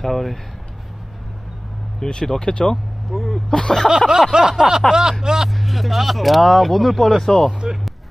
자 우리 윤씨 넣겠죠? 야못 넣을 뻔했어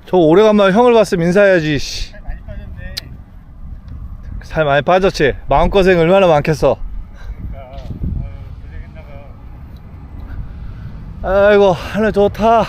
저 오래간만에 형을 봤으면 인사해야지 씨. 많이 빠졌네. 살 많이 빠졌지? 마음고생 얼마나 많겠어 그러니까 아유. 아이고 하늘 좋다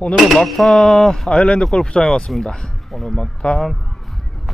오늘은 막탄 아일랜드 골프장에 왔습니다 오늘 막탄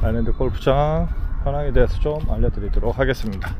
아일랜드 골프장 현황에 대해서 좀 알려드리도록 하겠습니다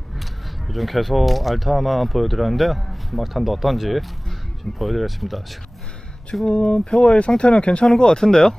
요즘 계속 알타만 보여드렸는데요 막탄도 어떤지 지금 보여드리겠습니다 지금, 페어웨이 상태는 괜찮은 것 같은데요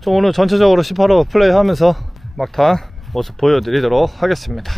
좀 오늘 전체적으로 18호 플레이하면서 막탄 모습 보여드리도록 하겠습니다.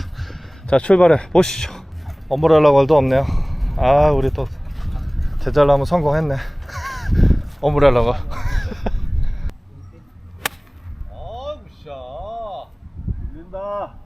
자 출발해 보시죠. 엄브렐라 걸도 없네요. 아 우리 또 제잘나무 성공했네. 엄브렐라 걸. 아우 샤 밀린다.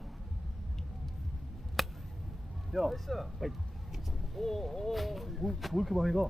야, 오오 뭐, 뭐 이렇게 많이 가?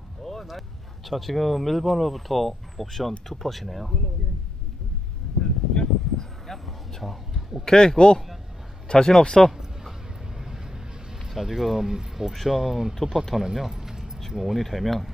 자 지금 1번으로부터 옵션 투퍼시네요. 자, 오케이, 고! 자신 없어. 자, 지금 옵션 투퍼터는요, 지금 온이 되면,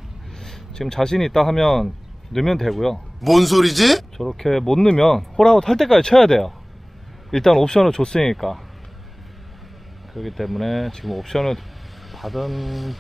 지금 자신 있다 하면 넣으면 되고요. 뭔 소리지? 저렇게 못 넣으면 홀아웃 할 때까지 쳐야 돼요. 일단 옵션을 줬으니까. 그렇기 때문에 지금 옵션을 받은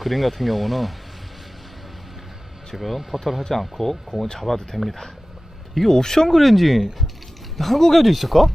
그린 같은 경우는 지금 퍼터를 하지 않고 공을 잡아도 됩니다. 이게 옵션 그린지 한국에도 있을까?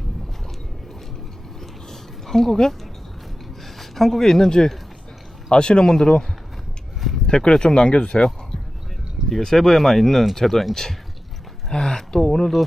한국에? 한국에 있는지 아시는 분들은 댓글에 좀 남겨주세요. 이게 세부에만 있는 제도인지. 아, 또 오늘도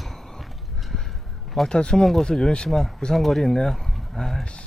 막타 숨은 곳을 윤심한 우산거리 있네요. 아씨.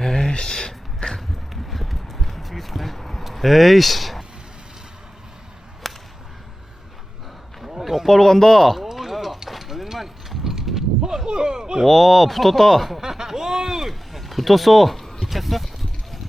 에이씨. 에이씨. 똑바로 간다. 와, 붙었다. 붙었어. 미쳤어?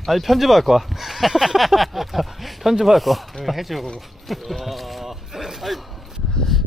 아니, 편집할 거야. 편집할 거야. 해줘.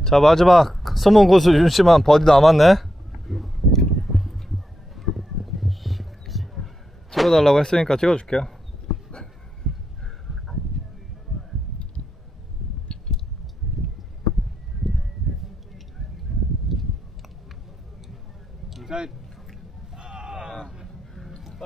자 마지막 숨은 곳을 윤씨만 버디 남았네 찍어달라고 했으니까 찍어줄게요.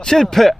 실패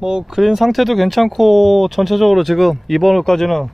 뭐 그린 상태도 괜찮고 전체적으로 지금 이번 홀까지는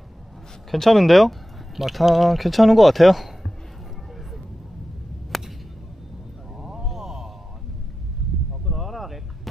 괜찮은데요? 막탄 괜찮은 것 같아요.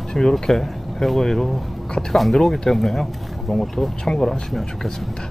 지금 이렇게 페어웨이로 카트가 안 들어오기 때문에요. 그런 것도 참고를 하시면 좋겠습니다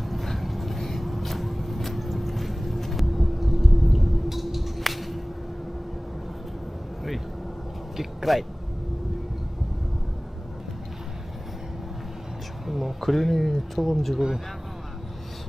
지금 뭐 그린이 조금 지금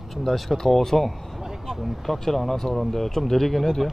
좀 날씨가 더워서 좀 깎질 않아서 그런데 좀 느리긴 해도요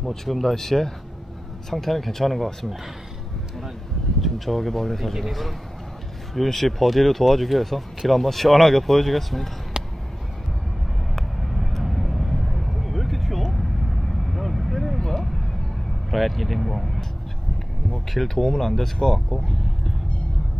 뭐 지금 날씨에 상태는 괜찮은 것 같습니다 지금 저기 멀리서 지금 윤씨 버디를 도와주기 위해서 길 한번 시원하게 보여주겠습니다 왜 이렇게 튀어? 야 때리는 거야? Red getting wrong. 뭐길 도움은 안 됐을 것 같고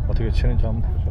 어떻게 치는지 한번 보죠.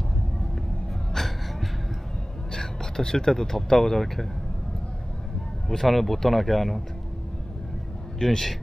참, 퍼터 칠 때도 덥다고 저렇게 우산을 못 떠나게 하는 윤씨.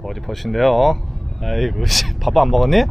버디 퍼신데요. 아이고 씨, 밥안 먹었니?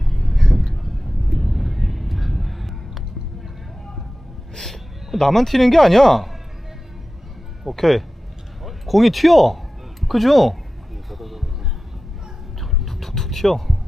나만 튀는 게 아니야. 오케이. 공이 튀어. 그죠? 툭툭툭 튀어.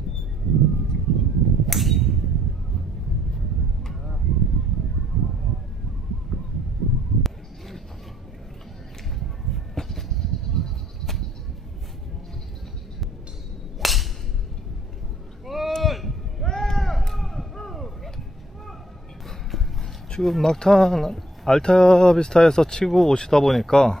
지금 막탄 알타비스타에서 치고 오시다 보니까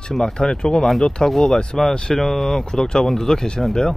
지금 막탄이 조금 안 좋다고 말씀하시는 구독자분들도 계시는데요.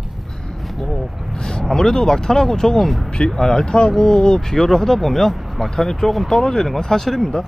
뭐 아무래도 막탄하고 조금 비, 아, 알타하고 비교를 하다 보면 막탄이 조금 떨어지는 건 사실입니다.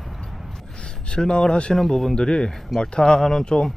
실망을 하시는 부분들이 막탄은 좀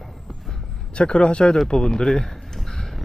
체크를 하셔야 될 부분들이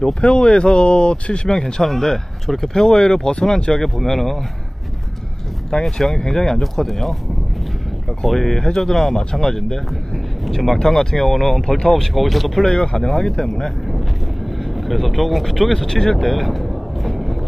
요 페어웨이에서 치시면 괜찮은데 저렇게 페어웨이를 벗어난 지역에 보면은 땅의 지형이 굉장히 안 좋거든요. 그러니까 거의 해저드나 마찬가지인데 지금 막탄 같은 경우는 벌타 없이 거기서도 플레이가 가능하기 때문에 그래서 조금 그쪽에서 치실 때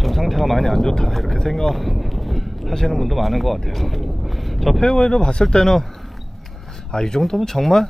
좀 상태가 많이 안 좋다 이렇게 생각하시는 분도 많은 것 같아요. 저 페어웨이를 봤을 때는 아 이 정도면 정말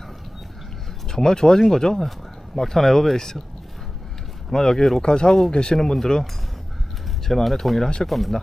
정말 좋아진 거죠. 막탄 에어베이스. 아마 여기 로컬 사고 계시는 분들은 제 말에 동의를 하실 겁니다.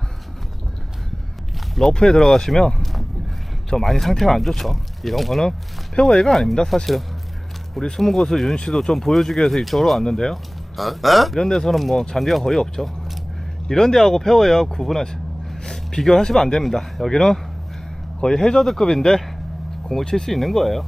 러프에 들어가시면 저 많이 상태가 안 좋죠. 이런 거는 페어웨이가 아닙니다, 사실은. 우리 수문고수 윤 씨도 좀 보여주기 위해서 이쪽으로 왔는데요. 이런 데서는 뭐 잔디가 거의 없죠. 이런 데하고 페어웨이하고 구분하시, 비교를 하시면 안 됩니다. 여기는 거의 해저드급인데 공을 칠 수 있는 거예요.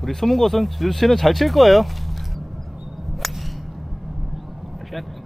우리 수문고수는 윤 씨는 잘 칠 거예요.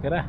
그래.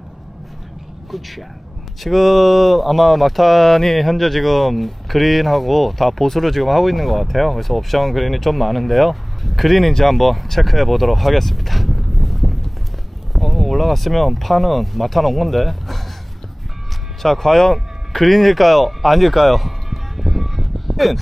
Good shot. 지금 아마 막탄이 현재 지금 그린하고 다 보수를 지금 하고 있는 것 같아요. 그래서 옵션 그린이 좀 많은데요. 그린인지 한번 체크해 보도록 하겠습니다. 어, 올라갔으면 파는 막탄 온 건데. 자, 과연 그린일까요? 아닐까요? 그린.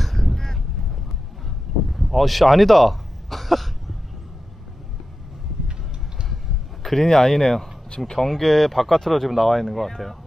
어씨, 아니다. 그린이 아니네요. 지금 경계 바깥으로 지금 나와 있는 것 같아요.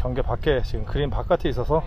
경계 밖에 지금 그린 바깥에 있어서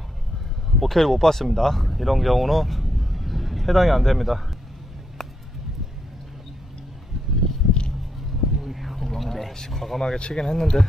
오케이를 못 받습니다. 이런 경우는 해당이 안 됩니다. 아이씨, 과감하게 치긴 했는데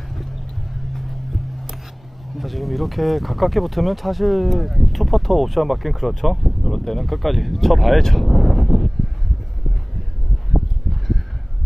자, 지금 이렇게 가깝게 붙으면 사실 투퍼터 옵션 받긴 그렇죠. 이럴 때는 끝까지 쳐봐야죠.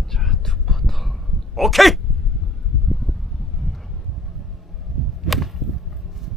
자, 투퍼터. 오케이.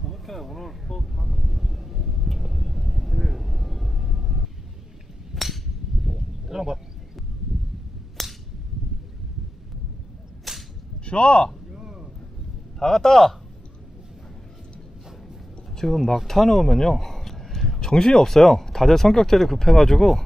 이렇게 오늘 또 그냥 봐. 좋아. 다 갔다. 지금 막 타놓으면요 정신이 없어요. 다들 성격들이 급해가지고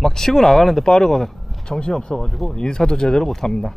막 치고 나가는데 빠르거든. 정신이 없어가지고 인사도 제대로 못합니다.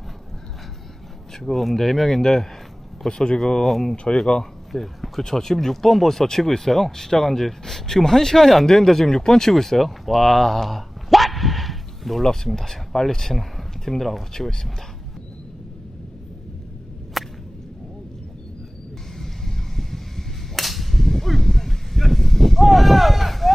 지금 4명인데 벌써 지금 저희가 네, 그쵸 지금 6번 벌써 치고 있어요 시작한 지 지금 1시간이 안 되는데 지금 6번 치고 있어요 와 놀랍습니다 지금 빨리 치는 팀들하고 치고 있습니다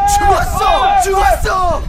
죽었어. 죽었어.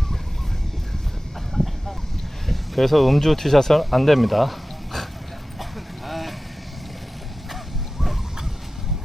그래서 음주 티샷은 안 됩니다.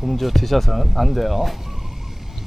음주 티샷은 안 돼요.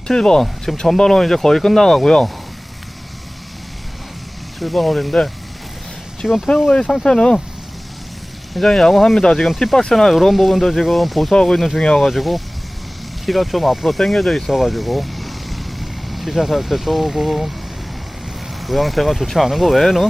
7번. 지금 전반홀 이제 거의 끝나가고요. 7번 홀인데 지금 페어웨이 상태는 굉장히 양호합니다. 지금 티박스나 이런 부분도 지금 보수하고 있는 중이어가지고 키가 좀 앞으로 당겨져 있어가지고 티샷 할 때 조금 모양새가 좋지 않은 거 외에는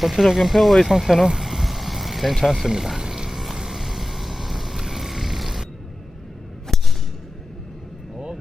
전체적인 페어웨이 상태는 괜찮습니다. 어.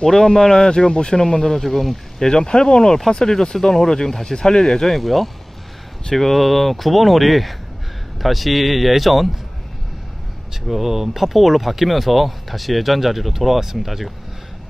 오래간만에 지금 보시는 분들은 지금 예전 8번 홀, 파3로 쓰던 홀을 지금 다시 살릴 예정이고요. 지금 9번 홀이 다시 예전, 지금 파4 홀로 바뀌면서 다시 예전 자리로 돌아왔습니다. 지금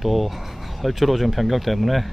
또 헐주로 지금 변경 때문에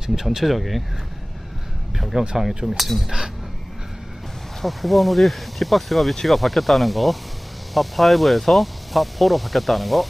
지금 전체적인 변경 사항이 좀 있습니다. 자, 9번 우리 팁박스가 위치가 바뀌었다는 거, 파5에서 파4로 바뀌었다는 거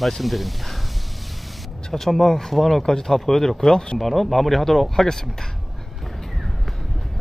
말씀드립니다. 자, 전반 후반홀까지 다 보여드렸고요. 전반은 마무리 하도록 하겠습니다.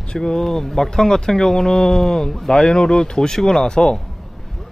지금 막탄 같은 경우는 라인으로 도시고 나서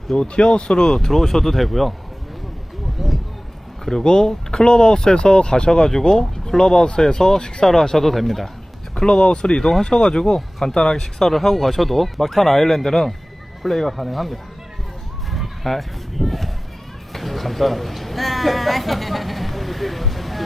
요 티하우스로 들어오셔도 되고요. 그리고 클럽하우스에서 가셔가지고 클럽하우스에서 식사를 하셔도 됩니다. 클럽하우스로 이동하셔가지고 간단하게 식사를 하고 가셔도 막탄 아일랜드는 플레이가 가능합니다. 아, 간단하게.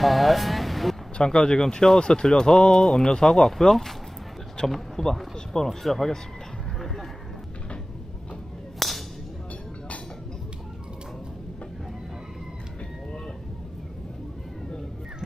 아, 잠깐 지금 티하우스 들려서 음료수 하고 왔고요. 점 후반 10번호 시작하겠습니다.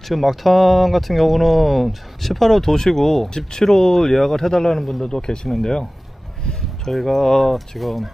지금 막탄 같은 경우는 18호 도시고 17호 예약을 해달라는 분들도 계시는데요. 저희가 지금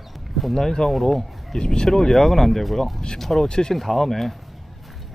온라인상으로 27호 예약은 안 되고요. 18호 치신 다음에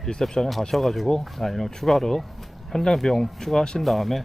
리셉션에 가셔가지고 라인을 추가로 현장 비용 추가하신 다음에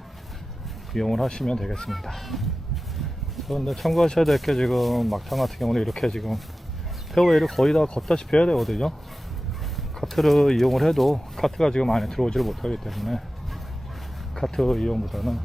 이용을 하시면 되겠습니다. 그런데 참고하셔야 될 게 지금 막탄 같은 경우는 이렇게 지금 페어웨이를 거의 다 걷다시피 해야 되거든요. 카트를 이용을 해도 카트가 지금 안에 들어오지를 못하기 때문에 카트 이용보다는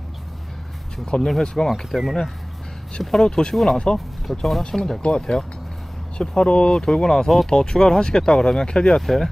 지금 걷는 횟수가 많기 때문에 18호 도시고 나서 결정을 하시면 될 것 같아요. 18호 돌고 나서 더 추가를 하시겠다 그러면 캐디한테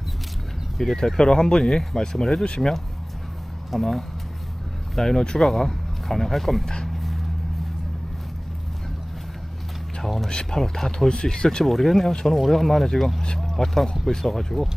미리 대표로 한 분이 말씀을 해주시면 아마 라이너 추가가 가능할 겁니다. 자 오늘 18호 다 돌 수 있을지 모르겠네요. 저는 오래간만에 지금 막탄 걷고 있어가지고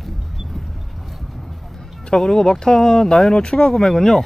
자 그리고 막탄 나이너 추가 금액은요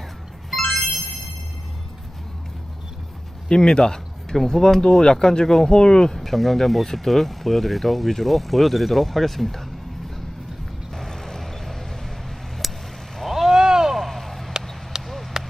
입니다. 지금 후반도 약간 지금 홀 변경된 모습들 보여드리도록 위주로 보여드리도록 하겠습니다.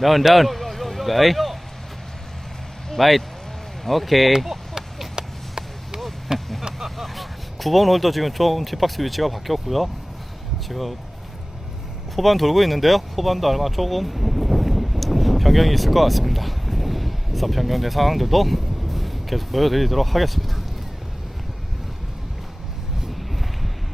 Down, down. Okay. Bite. Okay. 9번 홀도 지금 좀 뒷박스 위치가 바뀌었고요. 지금 후반 돌고 있는데요. 후반도 아마 조금 변경이 있을 것 같습니다. 그래서 변경된 상황들도 계속 보여드리도록 하겠습니다.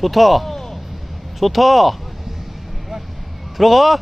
좋다. 좋다. 들어가.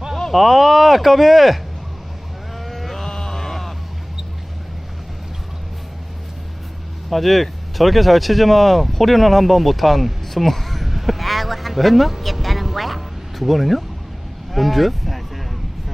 아, 까비. 아직 저렇게 잘 치지만 홀인원 한 번 못한 스무 나하고 뭐 했나? 한판 붙겠다는 거야? 두 번이냐? 언제?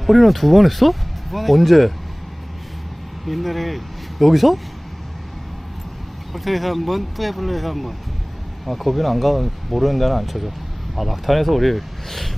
홀인원 두 번 했어? 언제? 옛날에 여기서? 호텔에서 한 번, 뚜에블로에서 한 번. 아 거기는 안 가, 모르는 데는 안 쳐줘. 아 막탄에서 우리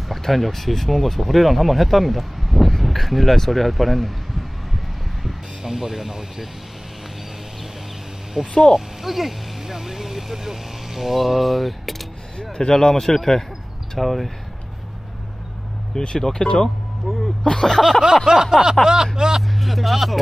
막탄 역시 숨은 곳에 홀인원 한번 했답니다. 큰일 날 소리 할 뻔했네. 쌍거리가 나올지. 없어. 어이, 대잘나면 실패. 자 우리 윤씨 넣겠죠?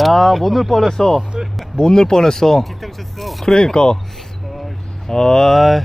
야, 못 넣을 뻔했어. 못 넣을 뻔했어. 그러니까. 아,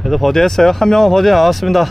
그래도 버디 했어요. 한 명은 버디 나왔습니다.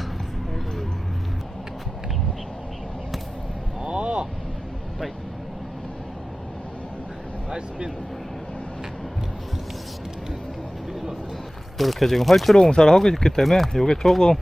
이렇게 지금 활주로 공사를 하고 있기 때문에 이게 조금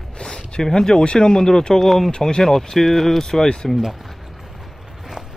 지금 현재 오시는 분들은 조금 정신 없을 수가 있습니다.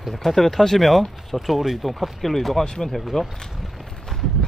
그래서 카트를 타시면 저쪽으로 이동, 카트길로 이동하시면 되고요.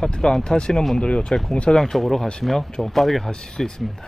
카트를 안 타시는 분들은 저희 공사장 쪽으로 가시면 조금 빠르게 가실 수 있습니다.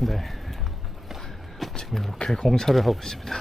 네. 지금 이렇게 공사를 하고 있습니다.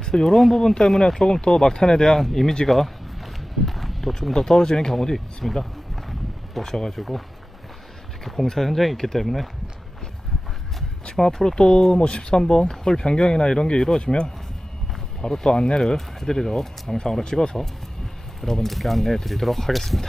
그래서 이런 부분 때문에 조금 더 막탄에 대한 이미지가 또 좀 더 떨어지는 경우도 있습니다. 오셔가지고 이렇게 공사 현장이 있기 때문에 지금 앞으로 또 뭐 13번 홀 변경이나 이런 게 이루어지면 바로 또 안내를 해드리도록 영상으로 찍어서 여러분들께 안내해 드리도록 하겠습니다.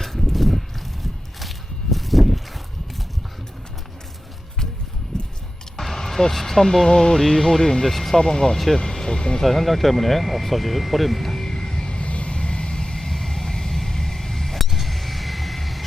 자, 13번 홀, 이 홀이 이제 14번과 같이 저 공사 현장 때문에 없어질 홀입니다.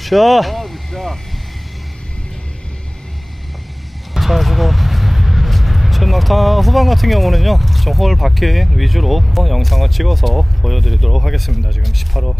샷! 자, 지금 막타 후반 같은 경우는요, 좀홀 바뀐 위주로 영상을 찍어서 보여드리도록 하겠습니다. 지금 18호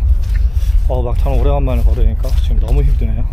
어, 막타는 오래간만에 걸으니까 지금 너무 힘드네요.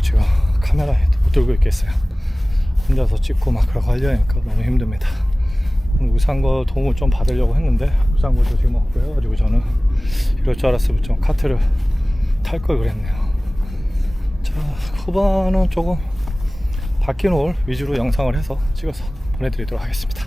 지금 카메라에 못 들고 있겠어요. 혼자서 찍고 막 그러고 하려니까 너무 힘듭니다. 우산거 도움을 좀 받으려고 했는데 우산거도 지금 없고 해가지고 저는 이럴 줄 알았으면 좀 카트를 탈 걸 그랬네요. 자, 후반은 조금 홀 위주로 영상을 해서 찍어서 보내드리도록 하겠습니다.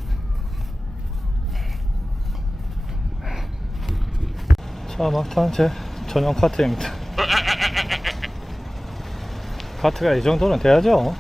자, 막탄 제 전용 카트입니다. 카트가 이 정도는 돼야죠.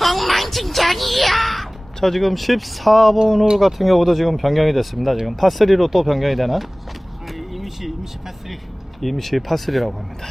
엉망진창이야! 자, 지금 14번 홀 같은 경우도 지금 변경이 됐습니다. 지금 파3로 또 변경이 되나? 아, 임시, 임시 파스리. 임시 파3라고 합니다.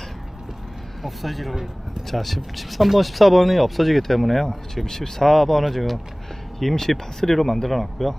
없어지라고. 자, 10, 13번, 14번이 없어지기 때문에요. 지금 14번은 지금 임시 파3로 만들어 놨고요.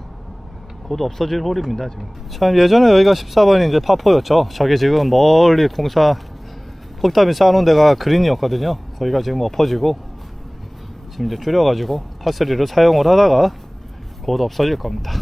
곧 없어질 홀입니다, 지금. 참, 예전에 여기가 14번이 이제 파4였죠. 저기 지금 멀리 공사 폭담이 쌓아놓은 데가 그린이었거든요. 거기가 지금 엎어지고, 지금 이제 줄여가지고 파3를 사용을 하다가 곧 없어질 겁니다.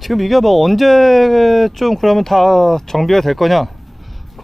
지금 이게 뭐 언제쯤 그러면 다 정비가 될 거냐?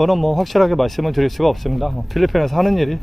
그거는 뭐 확실하게 말씀을 드릴 수가 없습니다. 뭐 필리핀에서 하는 일이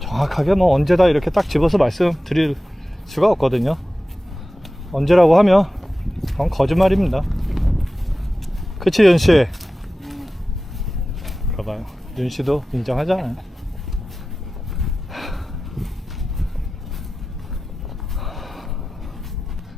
정확하게 뭐 언제다 이렇게 딱 집어서 말씀드릴 수가 없거든요. 언제라고 하면 그건 거짓말입니다. 그치 윤씨? 봐봐요. 윤씨도 인정하잖아요.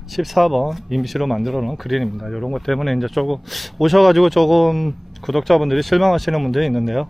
(14번) 임시로 만들어 놓은 그린입니다 이런 것 때문에 이제 조금 오셔가지고 조금 구독자분들이 실망하시는 분들이 있는데요.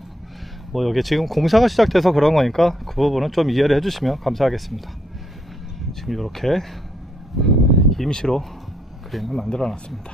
뭐 여기 지금 공사가 시작돼서 그런 거니까 그 부분은 좀 이해를 해주시면 감사하겠습니다. 지금 이렇게 임시로 그림을 만들어 놨습니다.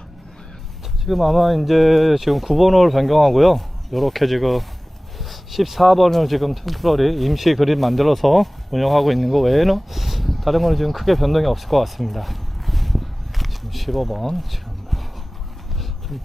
자, 지금 아마 이제 지금 9번호를 변경하고요. 이렇게 지금 14번을 지금 템프러리 임시 그림 만들어서 운영하고 있는 거 외에는 다른 거는 지금 크게 변동이 없을 것 같습니다. 지금 15번 지금 좀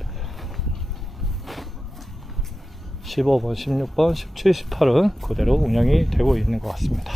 15번, 16번, 17, 18은 그대로 운영이 되고 있는 것 같습니다.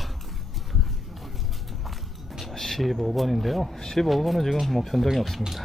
15번인데요. 15번은 지금 뭐 변동이 없습니다.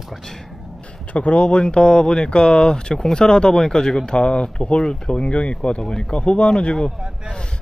똑같이. 자, 그러고 보다 보니까 지금 공사를 하다 보니까 지금 다 또 홀 변경이 있고 하다 보니까 후반은 지금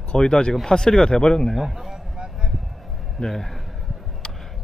거의 다 지금 파3가 돼버렸네요. 네.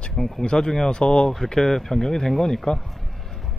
지금 공사 중이어서 그렇게 변경이 된 거니까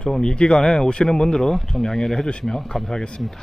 좀 이 기간에 오시는 분들은 좀 양해를 해주시면 감사하겠습니다.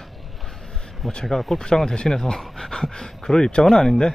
뭐 제가 골프장을 대신해서 그럴 입장은 아닌데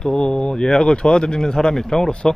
또 예약을 도와드리는 사람 입장으로서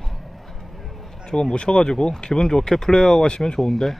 조금 모셔가지고 기분 좋게 플레이하고 가시면 좋은데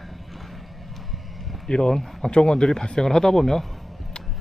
이런 악정건들이 발생을 하다 보면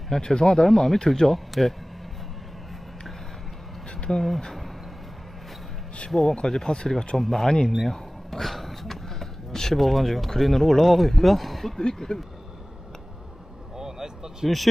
그냥 죄송하다는 마음이 들죠. 예. 어쨌든 15번까지 파3가 좀 많이 있네요. 15번 지금 그린으로 올라가고 있고요. 준씨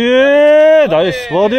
나이스 버디.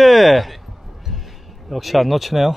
역시 안 놓치네요.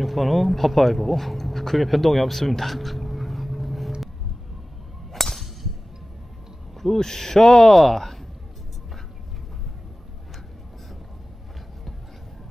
육 번은 파파이브 크게 변동이 없습니다. 굿샷.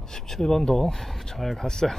17번도 잘 갔어요.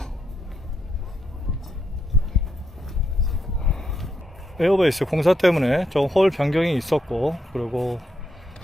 에어베이스 공사 때문에 좀 홀 변경이 있었고 그리고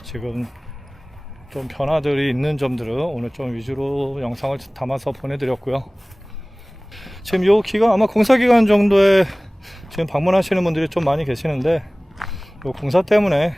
지금 좀 변화들이 있는 점들은 오늘 좀 위주로 영상을 담아서 보내드렸고요. 지금 요 기간 아마 공사 기간 정도에 지금 방문하시는 분들이 좀 많이 계시는데 요 공사 때문에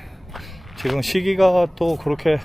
지금 시기가 또 그렇게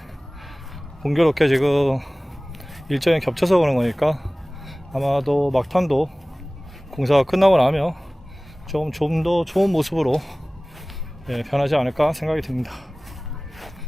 공교롭게 지금 일정이 겹쳐서 그런 거니까 아마도 막탄도 공사가 끝나고 나면 좀 좀 더 좋은 모습으로 예, 변하지 않을까 생각이 듭니다.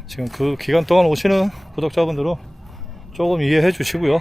지금 그 기간 동안 오시는 구독자분들은 조금 이해해 주시고요.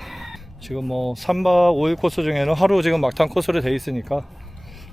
지금 뭐 3박 5일 코스 중에는 하루 지금 막탄 코스로 돼 있으니까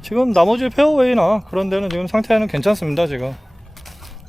지금 나머지 페어웨이나 그런 데는 지금 상태는 괜찮습니다. 지금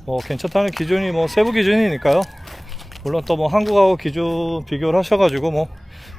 뭐 괜찮다는 기준이 뭐 세부 기준이니까요. 물론 또 뭐 한국하고 기준 비교를 하셔가지고 뭐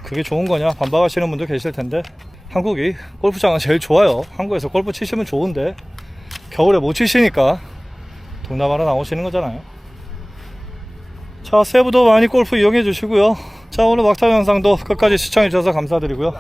그게 좋은 거냐 반박하시는 분도 계실 텐데 한국이 골프장은 제일 좋아요. 한국에서 골프 치시면 좋은데 겨울에 못 치시니까 동남아로 나오시는 거잖아요. 자, 세부도 많이 골프 이용해 주시고요. 자, 오늘 막타 영상도 끝까지 시청해 주셔서 감사드리고요.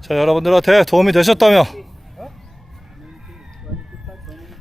자, 여러분들한테 도움이 되셨다면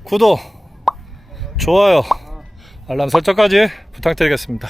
구독, 좋아요, 알람 설정까지 부탁드리겠습니다.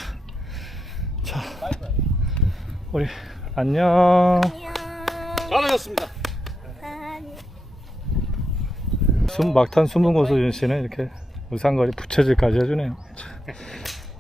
자, 우리 안녕. 잘하셨습니다. 숨 막탄 숨은 고수준 씨는 이렇게 우산거리 부채질까지 해주네요.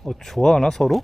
어, 좋아하나 서로?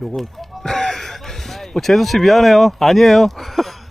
요거 어, 재수 씨 미안해요. 아니에요.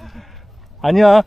아니야.